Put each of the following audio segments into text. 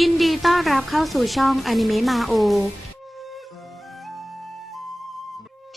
ยินดีต้อนรับเข้าสู่ช่องอนิเมะมาโอ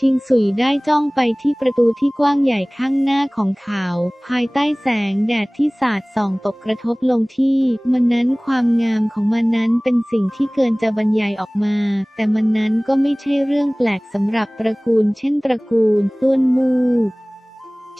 ชิงสุยได้จ้องไปที่ประตูที่กว้างใหญ่ข้างหน้าของเขา ภายใต้แสงแดดที่สาดส่องตกกระทบลงที่ มันนั้นความงามของมันนั้นเป็นสิ่งที่เกินจะบรรยายออกมา แต่มันนั้นก็ไม่ใช่เรื่องแปลกสำหรับตระกูล เช่นตระกูลต้วนมูก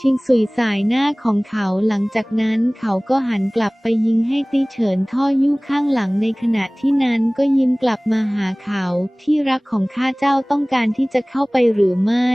ชิงสุยสายหน้าของเขาหลังจากนั้นเขาก็หันกลับไปยิงให้ตี้เฉินท่อยู่ข้างหลังในขณะที่นั้นก็ยิ้มกลับมาหาเขาที่รักของข้าเจ้าต้องการที่จะเข้าไปหรือไม่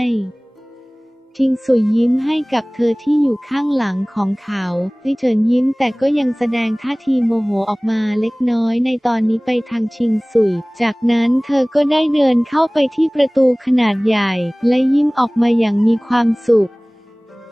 ชิงสุยยิ้มให้กับเธอที่อยู่ข้างหลังของเขาตี้เฉินยิ้มแต่ก็ยังแสดงท่าทีโมโหออกมาเล็กน้อยในตอนนี้ไปทางชิงสุย จากนั้นเธอก็ได้เดินเข้าไปที่ประตูขนาดใหญ่ และยิ้มออกมาอย่างมีความสุข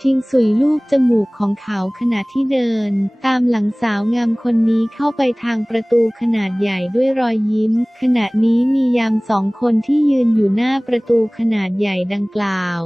ชิงสุยลูบจมูกของเขาขณะที่เดิน ตามหลังสาวงามคนนี้เข้าไปทางประตูขนาดใหญ่ด้วยรอยยิ้ม ขณะนี้มียามสองคนที่ยืนอยู่หน้าประตูขนาดใหญ่ดังกล่าว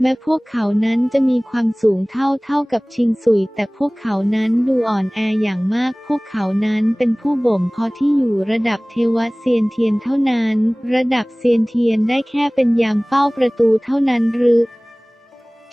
แม้พวกเขานั้นจะมีความสูงเท่าเท่ากับชิงสุย แต่พวกเขานั้นดูอ่อนแออย่างมาก พวกเขานั้นเป็นผู้บ่มเพาะที่อยู่ระดับเทวะเซียนเทียนเท่านั้น ระดับเซียนเทียนได้แค่เป็นยามเฝ้าประตูเท่านั้นหรือ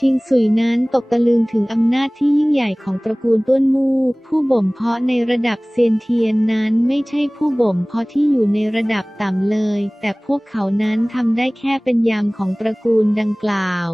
ทิงสุยนั้นตกตะลึงถึงอำนาจที่ยิ่งใหญ่ของตระกูลต้นมู่ ผู้บ่มเพาะในระดับเซียนเทียนนั้นไม่ใช่ผู้บ่มเพาะที่อยู่ในระดับต่ำเลย แต่พวกเขานั้นทำได้แค่เป็นยามของตระกูลดังกล่าว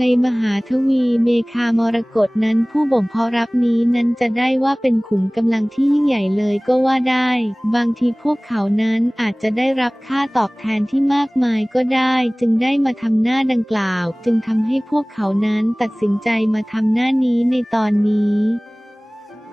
ในมหาทวีเมคามรกตนั้นผู้บ่มเพาะรับนี้นั้นจะได้ว่าเป็นขุมกำลังที่ยิ่งใหญ่เลยก็ว่าได้ บางทีพวกเขานั้นอาจจะได้รับค่าตอบแทนที่มากมายก็ได้ จึงได้มาทำหน้าดังกล่าว จึงทำให้พวกเขานั้นตัดสินใจมาทำหน้านี้ในตอนนี้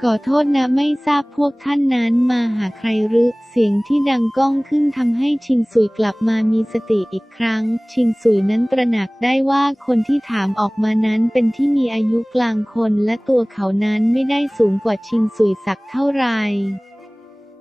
ขอโทษนะไม่ทราบพวกท่านนั้นมาหาใครหรือ เสียงที่ดังก้องขึ้นทำให้ชิงสุยกลับมามีสติอีกครั้ง ชิงสุยนั้นตระหนักได้ว่าคนที่ถามออกมานั้นเป็นที่มีอายุกลางคนและตัวเขานั้นไม่ได้สูงกว่าชิงสุยสักเท่าไหร่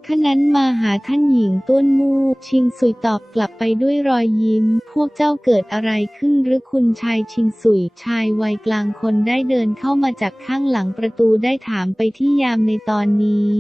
ขณะนั้นมาหาท่านหญิงต้นมูกชิงสุยตอบกลับไปด้วยรอยยิ้ม พวกเจ้าเกิดอะไรขึ้นหรือคุณชายชิงสุยชายวัยกลางคนได้เดินเข้ามาจากข้างหลังประตูได้ถามไปที่ยามในตอนนี้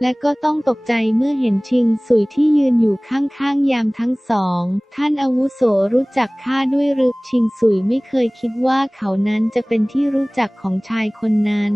และก็ต้องตกใจเมื่อเห็นชิงสุยที่ยืนอยู่ข้างๆยามทั้งสอง ท่านอาวุโสรู้จักข้าด้วยหรือชิงสุยไม่เคยคิดว่าเขานั้นจะเป็นที่รู้จักของชายคนนั้น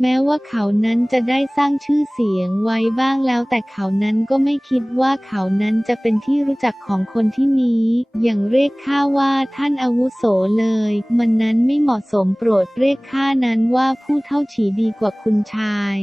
แม้ว่าเขานั้นจะได้สร้างชื่อเสียงไว้บ้างแล้วแต่เขานั้นก็ไม่คิดว่าเขานั้นจะเป็นที่รู้จักของคนที่นี้ อย่างเรียกข้าว่าท่านอาวุโสเลย มันนั้นไม่เหมาะสมโปรดเรียกข้านั้นว่าผู้เท่าฉีดีกว่าคุณชาย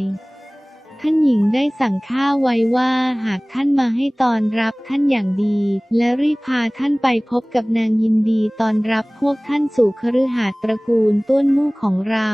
ท่านหญิงได้สั่งข้าไว้ว่าหากท่านมาให้ตอนรับท่านอย่างดี และรีบพาท่านไปพบกับนางยินดีตอนรับพวกท่านสู่คฤหาสน์ตระกูลต้นมู่ของเรา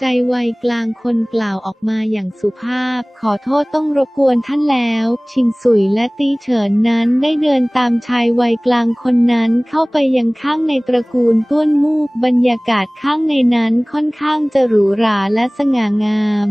ใจวัยกลางคนกล่าวออกมาอย่างสุภาพ ขอโทษต้องรบกวนท่านแล้ว ชิงสุยและตีเฉินนั้นได้เดินตามชายวัยกลางคนนั้นเข้าไปยังข้างในตระกูลต้วนมูกบรรยากาศข้างในนั้นค่อนข้างจะหรูหราและสง่างาม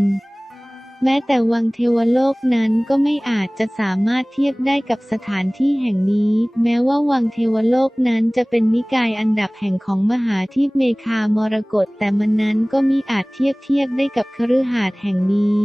แม้แต่วังเทวโลกนั้นก็ไม่อาจจะสามารถเทียบได้กับสถานที่แห่งนี้ แม้ว่าวังเทวโลกนั้นจะเป็นนิกายอันดับแห่งของมหาทิพเมคามรกตแต่มันนั้นก็มิอาจเทียบเทียบได้กับคฤหาสน์แห่งนี้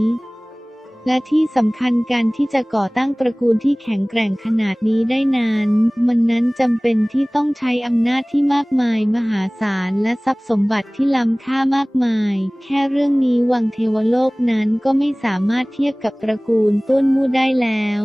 และที่สำคัญการที่จะก่อตั้งตระกูลที่แข็งแกร่งขนาดนี้ได้นาน มันนั้นจำเป็นที่ต้องใช้อำนาจที่มากมายมหาศาลและทรัพย์สมบัติที่ล้ำค่ามากมาย แค่เรื่องนี้วังเทวโลกนั้นก็ไม่สามารถเทียบกับตระกูลต้นมู่ได้แล้ว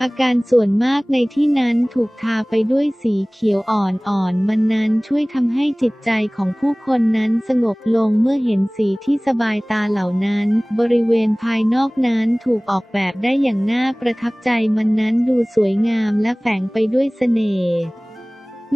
อาการส่วนมากในที่นั้นถูกทาไปด้วยสีเขียวอ่อนๆ มันนั้นช่วยทำให้จิตใจของผู้คนนั้นสงบลงเมื่อเห็นสีที่สบายตาเหล่านั้น บริเวณภายนอกนั้นถูกออกแบบได้อย่างน่าประทับใจมันนั้นดูสวยงามและแฝงไปด้วยเสน่ห์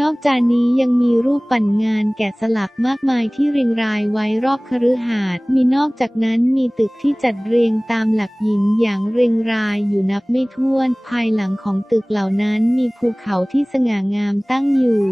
นอกจากนี้ยังมีรูปปั่นงานแกะสลักมากมายที่เรียงรายไว้รอบคฤหาสน์มีนอกจากนั้นมีตึกที่จัดเรียงตามหลักหยินอย่างเรียงรายอยู่นับไม่ถ้วน ภายหลังของตึกเหล่านั้นมีภูเขาที่สง่างามตั้งอยู่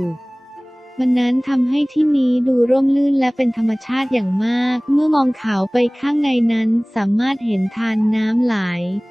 มันนั้นทำให้ที่นี้ดูร่มรื่นและเป็นธรรมชาติอย่างมาก เมื่อมองเขาไปข้างในนั้นสามารถเห็นทานน้ำไหล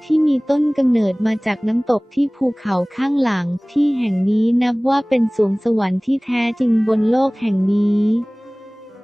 ที่มีต้นกำเนิดมาจากน้ำตกที่ภูเขาข้างหลัง ที่แห่งนี้นับว่าเป็นสวงสวรรค์ที่แท้จริงบนโลกแห่งนี้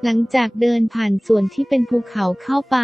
หลังจากเดินผ่านส่วนที่เป็นภูเขาเข้าไป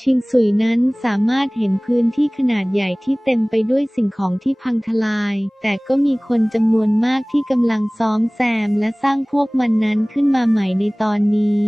ชิงสุยนั้นสามารถเห็นพื้นที่ขนาดใหญ่ที่เต็มไปด้วยสิ่งของที่พังทลาย แต่ก็มีคนจำนวนมากที่กำลังซ้อมแซมและสร้างพวกมันนั้นขึ้นมาใหม่ในตอนนี้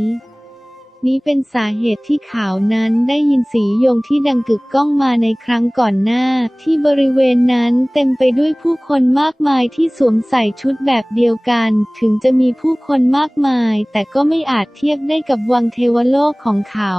นี้เป็นสาเหตุที่ข่าวนั้นได้ยินสีโยงที่ดังกึกก้องมาในครั้งก่อนหน้า ที่บริเวณนั้นเต็มไปด้วยผู้คนมากมายที่สวมใส่ชุดแบบเดียวกัน ถึงจะมีผู้คนมากมาย แต่ก็ไม่อาจเทียบได้กับวังเทวโลกของเขา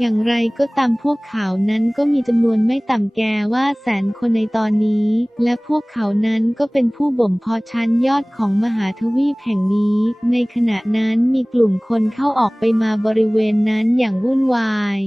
อย่างไรก็ตามพวกเขานั้นก็มีจำนวนไม่ต่ำแกว่าแสนคนในตอนนี้ และพวกเขานั้นก็เป็นผู้บ่มเพาะชั้นยอดของมหาทวีปแห่งนี้ ในขณะนั้นมีกลุ่มคนเข้าออกไปมาบริเวณนั้นอย่างวุ่นวาย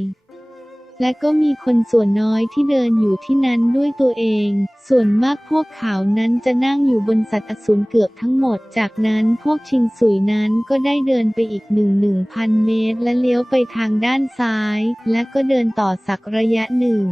และก็มีคนส่วนน้อยที่เดินอยู่ที่นั้นด้วยตัวเอง ส่วนมากพวกเขานั้นจะนั่งอยู่บนสัตว์อสูรเกือบทั้งหมด จากนั้นพวกชิงสุยนั้นก็ได้เดินไปอีกหนึ่งหนึ่งพันเมตร และเลี้ยวไปทางด้านซ้าย และก็เดินต่อสักระยะหนึ่ง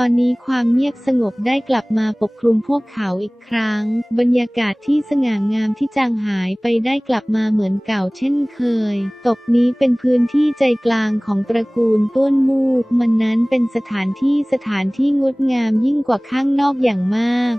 ตอนนี้ความเงียบสงบได้กลับมาปกคลุมพวกเขาอีกครั้ง บรรยากาศที่สง่างามที่จางหายไปได้กลับมาเหมือนเก่าเช่นเคย ตกนี้เป็นพื้นที่ใจกลางของตระกูลต้นมูก มันนั้นเป็นสถานที่สถานที่งดงามยิ่งกว่าข้างนอกอย่างมาก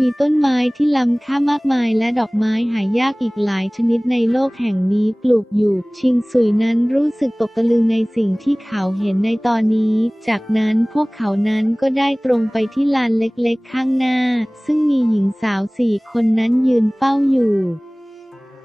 มีต้นไม้ที่ล้ำค่ามากมายและดอกไม้หายากอีกหลายชนิดในโลกแห่งนี้ปลูกอยู่ ชิงสุยนั้นรู้สึกตกตะลึงในสิ่งที่เขาเห็นในตอนนี้ จากนั้นพวกเขานั้นก็ได้ตรงไปที่ลานเล็กๆข้างหน้า ซึ่งมีหญิงสาวสี่คนนั้นยืนเฝ้าอยู่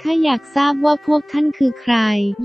ข้าอยากทราบว่าพวกท่านคือใคร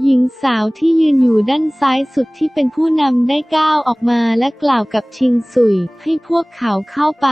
หญิงสาวที่ยืนอยู่ด้านซ้ายสุดที่เป็นผู้นำได้ก้าวออกมาและกล่าวกับชิงสุย ให้พวกเขาเข้าไป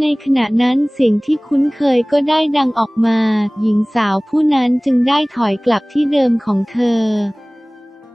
ในขณะนั้นเสียงที่คุ้นเคยก็ได้ดังออกมา หญิงสาวผู้นั้นจึงได้ถอยกลับที่เดิมของเธอ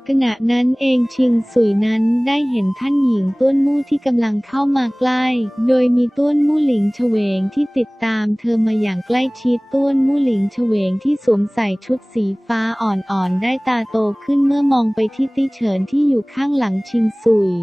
ขณะนั้นเองชิงสุยนั้นได้เห็นท่านหญิงต้วนมู่ที่กำลังเข้ามาใกล้ โดยมีต้วนมู่หลิงเฉวงที่ติดตามเธอมาอย่างใกล้ชิดต้วนมู่หลิงเฉวงที่สวมใส่ชุดสีฟ้าอ่อนๆได้ตาโตขึ้นเมื่อมองไปที่ตี้เฉินที่อยู่ข้างหลังชิงสุย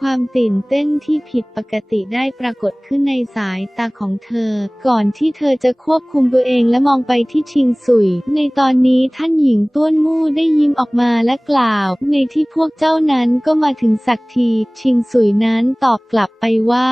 ความตื่นเต้นที่ผิดปกติได้ปรากฏขึ้นในสายตาของเธอ ก่อนที่เธอจะควบคุมตัวเองและมองไปที่ชิงสุย ในตอนนี้ท่านหญิงต้วนมู่ได้ยิ้มออกมาและกล่าว ในที่พวกเจ้านั้นก็มาถึงสักที ชิงสุยนั้นตอบกลับไปว่า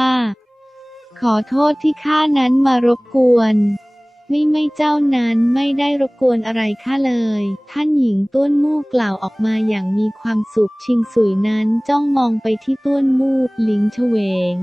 ขอโทษที่ข้านั้นมารบกวน ไม่ไม่เจ้านั้นไม่ได้รบกวนอะไรข้าเลย ท่านหญิงต้วนมู่กล่าวออกมาอย่างมีความสุขชิงสุยนั้นจ้องมองไปที่ต้วนมู่หลิงเฉวง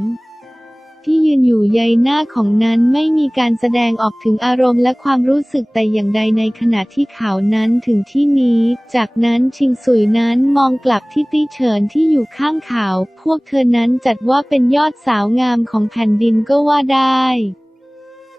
ที่ยืนอยู่ใยหน้าของนั้นไม่มีการแสดงออกถึงอารมณ์และความรู้สึกแต่อย่างใดในขณะที่เขานั้นถึงที่นี้ จากนั้นชิงสุยนั้นมองกลับที่ตี้เฉินที่อยู่ข้างเขา พวกเธอนั้นจัดว่าเป็นยอดสาวงามของแผ่นดินก็ว่าได้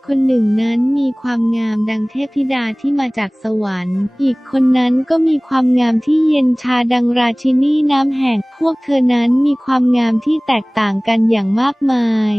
คนหนึ่งนั้นมีความงามดังเทพธิดาที่มาจากสวรรค์ อีกคนนั้นก็มีความงามที่เย็นชาดังราชินีน้ำแห่ง พวกเธอนั้นมีความงามที่แตกต่างกันอย่างมากมาย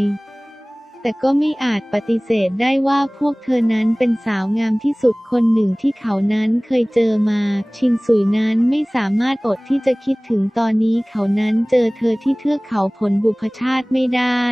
แต่ก็ไม่อาจปฏิเสธได้ว่าพวกเธอนั้นเป็นสาวงามที่สุดคนหนึ่งที่เขานั้นเคยเจอมา ชิงสุยนั้นไม่สามารถอดที่จะคิดถึงตอนนี้เขานั้นเจอเธอที่เทือกเขาผลบุพชาติไม่ได้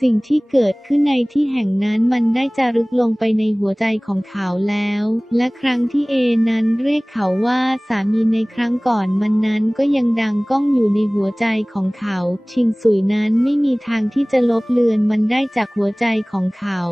สิ่งที่เกิดขึ้นในที่แห่งนั้นมันได้จารึกลงไปในหัวใจของเขาแล้ว และครั้งที่เอนั้นเรียกเขาว่าสามีในครั้งก่อนมันนั้นก็ยังดังก้องอยู่ในหัวใจของเขา ชิงสุยนั้นไม่มีทางที่จะลบเลือนมันได้จากหัวใจของเขา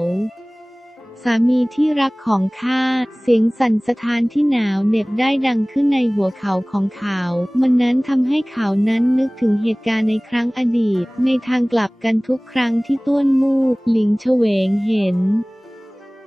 สามีที่รักของข้า เสียงสั่นสะท้านที่หนาวเหน็บได้ดังขึ้นในหัวเขาของเขา มันนั้นทำให้เขานั้นนึกถึงเหตุการณ์ในครั้งอดีต ในทางกลับกันทุกครั้งที่ต้วนมูก หลิงเฉวงเห็น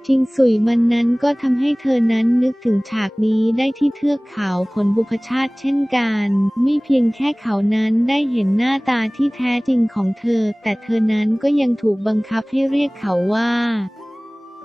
ชิงสุยมันนั้นก็ทำให้เธอนั้นนึกถึงฉากนี้ได้ที่เทือกเขาผลบุพชาติเช่นกัน ไม่เพียงแค่เขานั้นได้เห็นหน้าตาที่แท้จริงของเธอ แต่เธอนั้นก็ยังถูกบังคับให้เรียกเขาว่า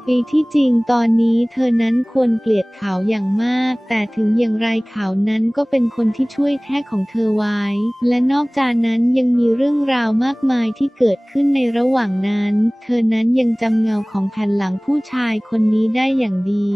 ปีที่จริงตอนนี้เธอนั้นควรเกลียดเขาอย่างมาก แต่ถึงอย่างไรเขานั้นก็เป็นคนที่ช่วยแท้ของเธอไว้ และนอกจากนั้นยังมีเรื่องราวมากมายที่เกิดขึ้นในระหว่างนั้น เธอนั้นยังจำเงาของแผ่นหลังผู้ชายคนนี้ได้อย่างดี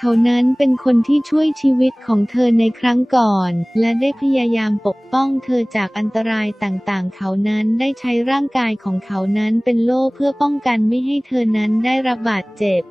เขานั้นเป็นคนที่ช่วยชีวิตของเธอในครั้งก่อน และได้พยายามปกป้องเธอจากอันตรายต่างๆ เขานั้นได้ใช้ร่างกายของเขานั้นเป็นโล่เพื่อป้องกันไม่ให้เธอนั้นได้รับบาดเจ็บ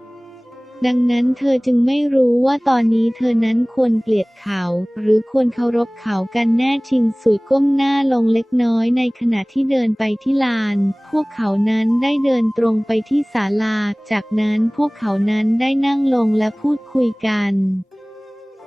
ดังนั้นเธอจึงไม่รู้ว่าตอนนี้เธอนั้นควรเกลียดเขา หรือควรเคารพเขากันแน่ชิงสุยก้มหน้าลงเล็กน้อยในขณะที่เดินไปที่ลาน พวกเขานั้นได้เดินตรงไปที่ศาลา จากนั้นพวกเขานั้นได้นั่งลงและพูดคุยกัน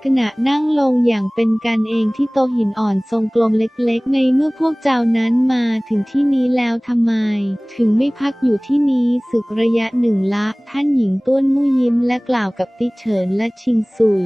ขณะนั่งลงอย่างเป็นกันเองที่โตหินอ่อนทรงกลมเล็กๆ ในเมื่อพวกเจ้านั้นมาถึงที่นี้แล้วทำไม ถึงไม่พักอยู่ที่นี้ศึกระยะหนึ่งละ ท่านหญิงต้วนมู่ยิ้มและกล่าวกับติเฉินและชิงซุย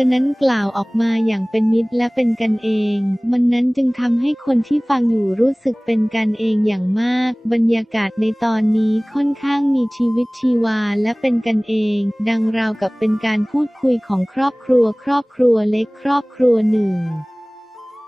อนั้นกล่าวออกมาอย่างเป็นมิตรและเป็นกันเอง มันนั้นจึงทำให้คนที่ฟังอยู่รู้สึกเป็นกันเองอย่างมาก บรรยากาศในตอนนี้ค่อนข้างมีชีวิตชีวาและเป็นกันเอง ดังราวกับเป็นการพูดคุยของครอบครัว ครอบครัวเล็กครอบครัวหนึ่ง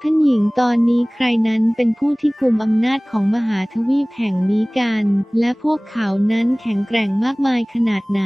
ท่านหญิงตอนนี้ใครนั้นเป็นผู้ที่กุมอำนาจของมหาทวีปแห่งนี้กัน และพวกเขานั้นแข็งแกร่งมากมายขนาดไหน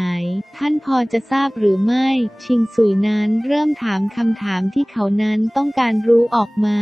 ท่านพอจะทราบหรือไม่ ชิงสุยนั้นเริ่มถามคำถามที่เขานั้นต้องการรู้ออกมา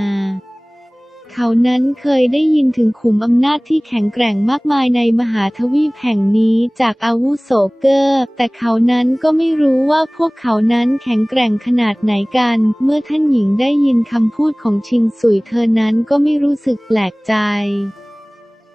เขานั้นเคยได้ยินถึงขุมอำนาจที่แข็งแกร่งมากมายในมหาทวีปแห่งนี้จากอาวุโสเกอร์ แต่เขานั้นก็ไม่รู้ว่าพวกเขานั้นแข็งแกร่งขนาดไหนกัน เมื่อท่านหญิงได้ยินคำพูดของชิงสุยเธอนั้นก็ไม่รู้สึกแปลกใจ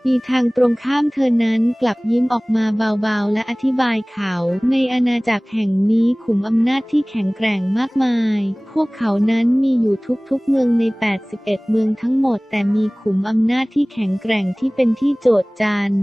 มีทางตรงข้ามเธอนั้นกลับยิ้มออกมาเบาๆ และอธิบายเขา ในอาณาจักรแห่งนี้ขุมอำนาจที่แข็งแกร่งมากมาย พวกเขานั้นมีอยู่ทุกๆเมืองใน 81 เมืองทั้งหมด แต่มีขุมอำนาจที่แข็งแกร่งที่เป็นที่โจดจัน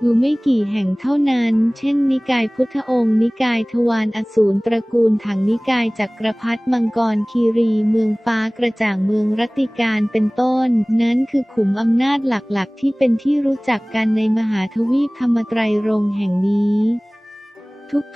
อยู่ไม่กี่แห่งเท่านั้น เช่น นิกายพุทธองค์ นิกายทวารอสูรตระกูลถังนิกายจักรพรรดิมังกรคีรี เมืองฟ้ากระจ่างเมืองรัติการเป็นต้น นั้นคือขุมอำนาจหลักๆ ที่เป็นที่รู้จักกันในมหาทวีปธรรมไตรรงแห่งนี้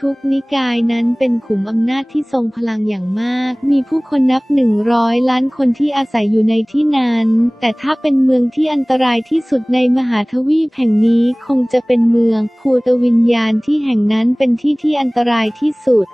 ทุกๆ นิกายนั้นเป็นขุมอำนาจที่ทรงพลังอย่างมาก มีผู้คนนับหนึ่งร้อยล้านคนที่อาศัยอยู่ในที่นั้น แต่ถ้าเป็นเมืองที่อันตรายที่สุดในมหาทวีปแห่งนี้คงจะเป็นเมืองภูตวิญญาณที่แห่งนั้นเป็นที่ที่อันตรายที่สุด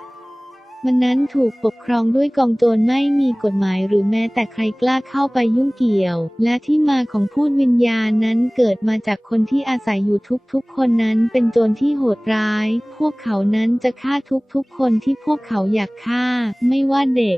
มันนั้นถูกปกครองด้วยกองโจรไม่มีกฎหมายหรือแม้แต่ใครกล้าเข้าไปยุ่งเกี่ยว และที่มาของพูดวิญญาณนั้นเกิดมาจากคนที่อาศัยอยู่ทุกๆ คนนั้นเป็นโจรที่โหดร้าย พวกเขานั้นจะฆ่าทุกๆ คนที่พวกเขาอยากฆ่า ไม่ว่าเด็ก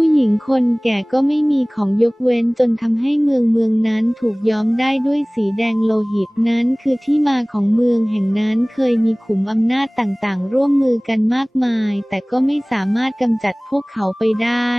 ผู้หญิงคนแก่ก็ไม่มีของยกเว้นจนทำให้เมืองเมืองนั้นถูกย้อมได้ด้วยสีแดงโลหิตนั้นคือที่มาของเมืองแห่งนั้นเคยมีขุมอำนาจต่างๆ ร่วมมือกันมากมาย แต่ก็ไม่สามารถกำจัดพวกเขาไปได้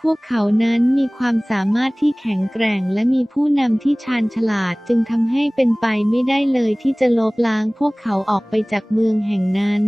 พวกเขานั้นมีความสามารถที่แข็งแกร่งและมีผู้นำที่ชาญฉลาดจึงทำให้เป็นไปไม่ได้เลยที่จะลบล้างพวกเขาออกไปจากเมืองแห่งนั้น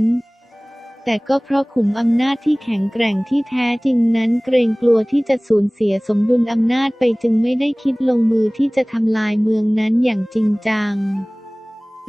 แต่ก็เพราะขุมอำนาจที่แข็งแกร่งที่แท้จริงนั้นเกรงกลัวที่จะสูญเสียสมดุลอำนาจไปจึงไม่ได้คิดลงมือที่จะทำลายเมืองนั้นอย่างจริงจัง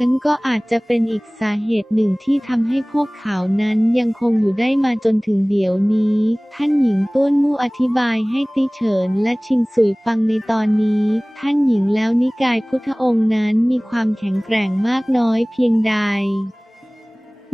นั้นก็อาจจะเป็นอีกสาเหตุหนึ่งที่ทำให้พวกเขานั้นยังคงอยู่ได้มาจนถึงเดี๋ยวนี้ ท่านหญิงต้วนมู่อธิบายให้ติเฉินและชิงสุยฟังในตอนนี้ ท่านหญิงแล้วนิกายพุทธองค์นั้นมีความแข็งแกร่งมากน้อยเพียงใด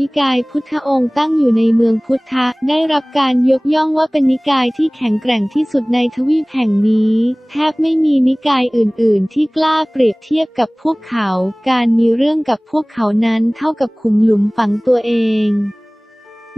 นิกายพุทธองค์ตั้งอยู่ในเมืองพุทธะ ได้รับการยกย่องว่าเป็นนิกายที่แข็งแกร่งที่สุดในทวีปแห่งนี้ แทบไม่มีนิกายอื่น ๆ ที่กล้าเปรียบเทียบกับพวกเขา การมีเรื่องกับพวกเขานั้นเท่ากับขุมหลุมฝังตัวเอง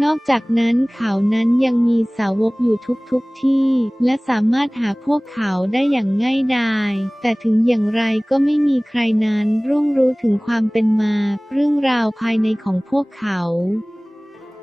นอกจากนั้นเขานั้นยังมีสาวกอยู่ทุกๆทที่ และสามารถหาพวกเขาได้อย่างง่ายดาย แต่ถึงอย่างไรก็ไม่มีใครนั้นร่งรู้ถึงความเป็นมา เรื่องราวภายในของพวกเขา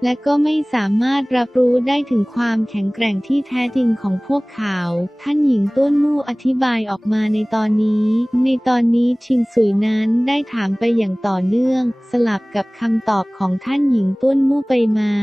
และก็ไม่สามารถรับรู้ได้ถึงความแข็งแกร่งที่แท้จริงของพวกเขา ท่านหญิงต้นมู่อธิบายออกมาในตอนนี้ ในตอนนี้ชิงสุยนั้นได้ถามไปอย่างต่อเนื่อง สลับกับคำตอบของท่านหญิงต้นมู่ไปมา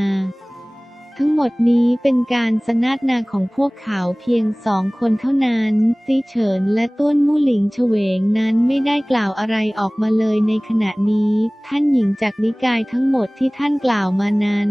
ทั้งหมดนี้เป็นการสนาดนาของพวกเขาเพียงสองคนเท่านั้นตีเฉินและต้วนมู่หลิงเฉวงนั้นไม่ได้กล่าวอะไรออกมาเลยในขณะนี้ ท่านหญิงจากนิกายทั้งหมดที่ท่านกล่าวมานั้น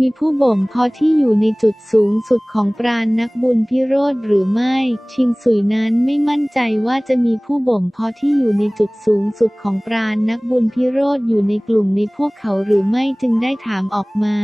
มีผู้บ่มเพอที่อยู่ในจุดสูงสุดของปราณนักบุญพิโรธหรือไม่ ชิงสุยนั้นไม่มั่นใจว่าจะมีผู้บ่มเพอที่อยู่ในจุดสูงสุดของปราณนักบุญพิโรธอยู่ในกลุ่มในพวกเขาหรือไม่จึงได้ถามออกมา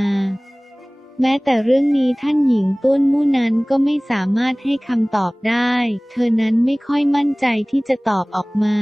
แม้แต่เรื่องนี้ท่านหญิงต้วนมู่นั้นก็ไม่สามารถให้คำตอบได้ เธอนั้นไม่ค่อยมั่นใจที่จะตอบออกมา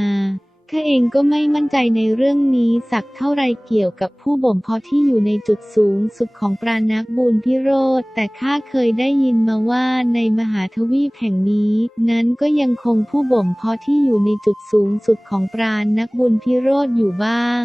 ข้าเองก็ไม่มั่นใจในเรื่องนี้สักเท่าไรเกี่ยวกับผู้บ่มเพาะที่อยู่ในจุดสูงสุดของปรานักบุญพิโรธ แต่ข้าเคยได้ยินมาว่าในมหาทวีปแห่งนี้ นั้นก็ยังคงผู้บ่มเพาะที่อยู่ในจุดสูงสุดของปรานักบุญพิโรธอยู่บ้าง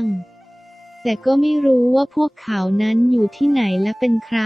แต่ก็ไม่รู้ว่าพวกเขานั้นอยู่ที่ไหนและเป็นใคร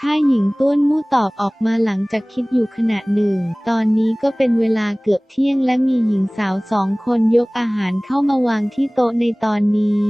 ถ้าหญิงต้วนมู่ตอบออกมาหลังจากคิดอยู่ขณะหนึ่ง ตอนนี้ก็เป็นเวลาเกือบเที่ยงและมีหญิงสาวสองคนยกอาหารเข้ามาวางที่โต๊ะในตอนนี้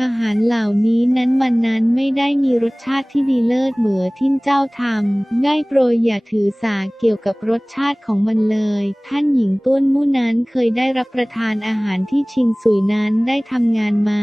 อาหารเหล่านี้นั้นมันนั้นไม่ได้มีรสชาติที่ดีเลิศเหมือที่เจ้าทำได้โปรยอย่าถือสาเกี่ยวกับรสชาติของมันเลย ท่านหญิงต้วนมู่นั้นเคยได้รับประทานอาหารที่ชิงสุยนั้นได้ทำงานมา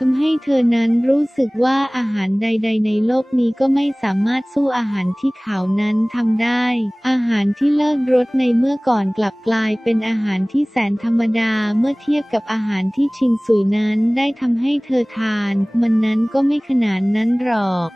ทำให้เธอนั้นรู้สึกว่าอาหารใด ๆ ในโลกนี้ก็ไม่สามารถสู้อาหารที่เขานั้นทำได้ อาหารที่เลิศรสในเมื่อก่อนกลับกลายเป็นอาหารที่แสนธรรมดาเมื่อเทียบกับอาหารที่ชิงสุยนั้นได้ทำให้เธอทาน มันนั้นก็ไม่ขนาดนั้นหรอก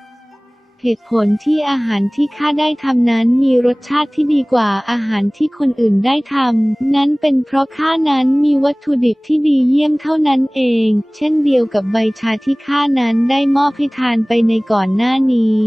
เหตุผลที่อาหารที่ข้าได้ทำนั้นมีรสชาติที่ดีกว่าอาหารที่คนอื่นได้ทำนั้นเป็นเพราะข้านั้นมีวัตถุดิบที่ดีเยี่ยมเท่านั้นเอง เช่นเดียวกับใบชาที่ข้านั้นได้มอบให้ทานไปในก่อนหน้านี้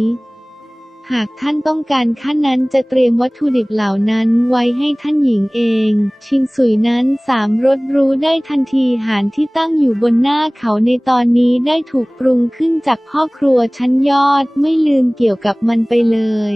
หากท่านต้องการขั้นนั้นจะเตรียมวัตถุดิบเหล่านั้นไว้ให้ท่านหญิงเอง ชิงสุยนั้นสามรสรู้ได้ทันทีหารที่ตั้งอยู่บนหน้าเขาในตอนนี้ได้ถูกปรุงขึ้นจากพ่อครัวชั้นยอดไม่ลืมเกี่ยวกับมันไปเลย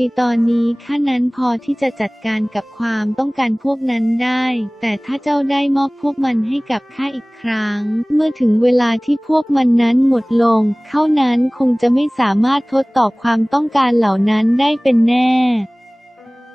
ปีตอนนี้ข้านั้นพอที่จะจัดการกับความต้องการพวกนั้นได้ แต่ถ้าเจ้าได้มอบพวกมันให้กับข้าอีกครั้ง เมื่อถึงเวลาที่พวกมันนั้นหมดลง เข้านั้นคงจะไม่สามารถทดตอบความต้องการเหล่านั้นได้เป็นแน่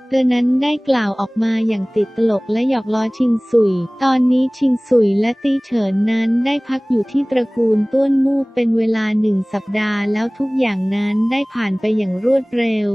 เธอนั้นได้กล่าวออกมาอย่างติดตลกและหยอกล้อชิงสุย ตอนนี้ชิงสุยและตี้เฉินนั้นได้พักอยู่ที่ตระกูลต้วนมู่เป็นเวลาหนึ่งสัปดาห์แล้วทุกอย่างนั้นได้ผ่านไปอย่างรวดเร็ว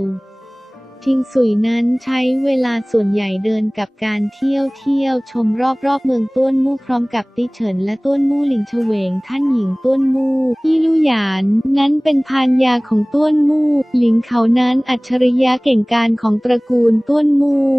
ชิงสุยนั้นใช้เวลาส่วนใหญ่เดินกับการเที่ยวเที่ยวชมรอบรอบเมืองต้วนมู่พร้อมกับติเฉินและต้วนมู่หลิงเฉวงท่านหญิงต้วนมู่อีลู่หยาน นั้นเป็นพานยาของต้วนมู่หลิงเขานั้นอัจฉริยะเก่งการของตระกูลต้วนมู่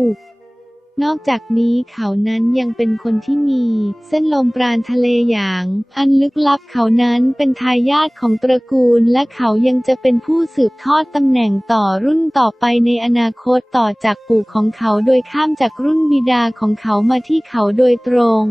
นอกจากนี้เขานั้นยังเป็นคนที่มี เส้นลมปราณทะเลอย่าง อันลึกลับเขานั้นเป็นทายาทของตระกูล และเขายังจะเป็นผู้สืบทอดตำแหน่งต่อรุ่นต่อไปในอนาคตต่อจากปู่ของเขาโดยข้ามจากรุ่นบิดาของเขามาที่เขาโดยตรง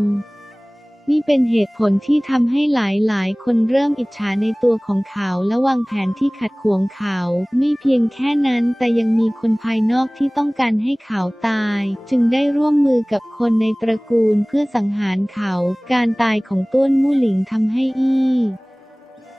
นี่เป็นเหตุผลที่ทำให้หลายๆ คนเริ่มอิจฉาในตัวของเขาและวางแผนที่ขัดขวางเขา ไม่เพียงแค่นั้นแต่ยังมีคนภายนอกที่ต้องการให้เขาตาย จึงได้ร่วมมือกับคนในตระกูลเพื่อสังหารเขา การตายของต้วนมู่หลิงทำให้อี้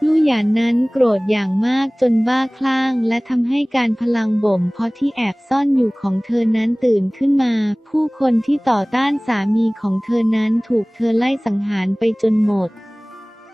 ลู่หยานนั้นโกรธอย่างมากจนบ้าคลั่งและทำให้การพลังบ่มเพราะที่แอบซ่อนอยู่ของเธอนั้นตื่นขึ้นมา ผู้คนที่ต่อต้านสามีของเธอนั้นถูกเธอไล่สังหารไปจนหมด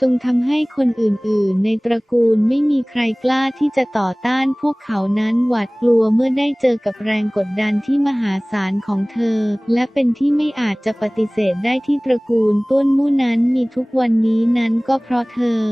จงทำให้คนอื่นๆ ในตระกูลไม่มีใครกล้าที่จะต่อต้านพวกเขานั้นหวาดกลัวเมื่อได้เจอกับแรงกดดันที่มหาศาลของเธอ และเป็นที่ไม่อาจจะปฏิเสธได้ที่ตระกูลต้นมู่นั้นมีทุกวันนี้นั้นก็เพราะเธอ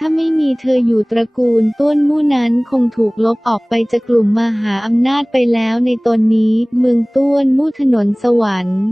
ถ้าไม่มีเธออยู่ตระกูลต้วนมู่นั้นคงถูกลบออกไปจากกลุ่มมหาอำนาจไปแล้วในตนนี้ เมืองต้วนมู่ถนนสวรรค์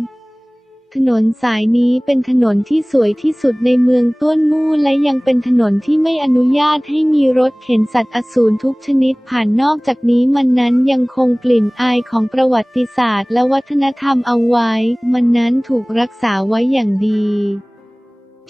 ถนนสายนี้เป็นถนนที่สวยที่สุดในเมืองต้วนมู่และยังเป็นถนนที่ไม่อนุญาตให้มีรถเข็นสัตว์อสูรทุกชนิดผ่านนอกจากนี้มันนั้นยังคงกลิ่นอายของประวัติศาสตร์ และวัฒนธรรมเอาไว้ มันนั้นถูกรักษาไว้อย่างดี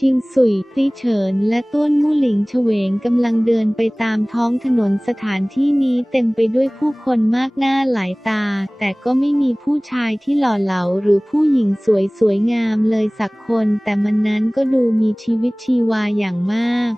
ทิงสุย ตี้เฉิน และต้วนมู่หลิงเฉวงกำลังเดินไปตามท้องถนนสถานที่นี้เต็มไปด้วยผู้คนมากหน้าหลายตา แต่ก็ไม่มีผู้ชายที่หล่อเหลาหรือผู้หญิงสวยสวยงามเลยสักคน แต่มันนั้นก็ดูมีชีวิตชีวาอย่างมาก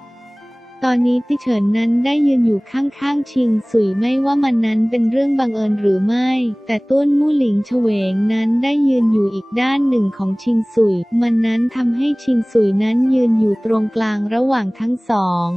ตอนนี้ติเฉินนั้นได้ยืนอยู่ข้างๆชิงสุยไม่ว่ามันนั้นเป็นเรื่องบังเอิญหรือไม่ แต่ต้นมู่หลิงเฉวงนั้นได้ยืนอยู่อีกด้านหนึ่งของชิงสุย มันนั้นทำให้ชิงสุยนั้นยืนอยู่ตรงกลางระหว่างทั้งสอง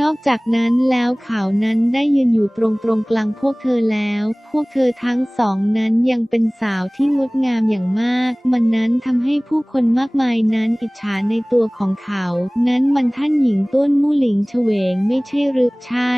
นอกจากนั้นแล้วเขานั้นได้ยืนอยู่ตรงตรงกลางพวกเธอแล้ว พวกเธอทั้งสองนั้นยังเป็นสาวที่งดงามอย่างมาก มันนั้นทำให้ผู้คนมากมายนั้นอิจฉาในตัวของเขา นั้นมันท่านหญิงต้นมู่หลิงเฉวงไม่ใช่หรือใช่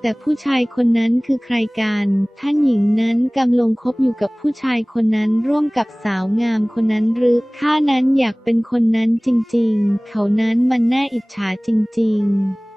แต่ผู้ชายคนนั้นคือใครกัน ท่านหญิงนั้นกำลังคบอยู่กับผู้ชายคนนั้นร่วมกับสาวงามคนนั้นหรือข้านั้นอยากเป็นคนนั้นจริงๆ เขานั้นมันน่าอิจฉาจริงๆ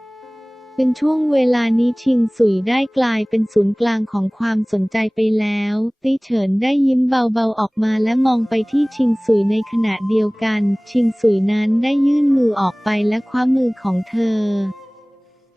เป็นช่วงเวลานี้ชิงสุยได้กลายเป็นศูนย์กลางของความสนใจไปแล้ว ตี้เฉินได้ยิ้มเบาๆออกมาและมองไปที่ชิงสุยในขณะเดียวกัน ชิงสุยนั้นได้ยื่นมือออกไปและคว้ามือของเธอ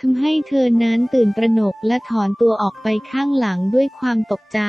ำให้เธอนั้นตื่นตระหนกและถอนตัวออกไปข้างหลังด้วยความตกใจ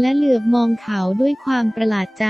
และเหลือบมองเขาด้วยความประหลาดใจ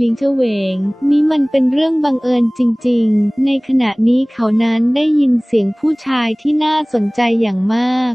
ลิงเฉวง นี่มันเป็นเรื่องบังเอิญจริง ๆ ในขณะนี้เขานั้นได้ยินเสียงผู้ชายที่น่าสนใจอย่างมาก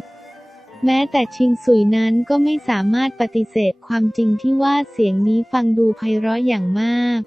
แม้แต่ชิงสุยนั้นก็ไม่สามารถปฏิเสธความจริงที่ว่าเสียงนี้ฟังดูไพเราะอย่างมาก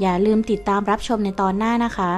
อย่าลืมติดตามรับชมในตอนหน้านะคะ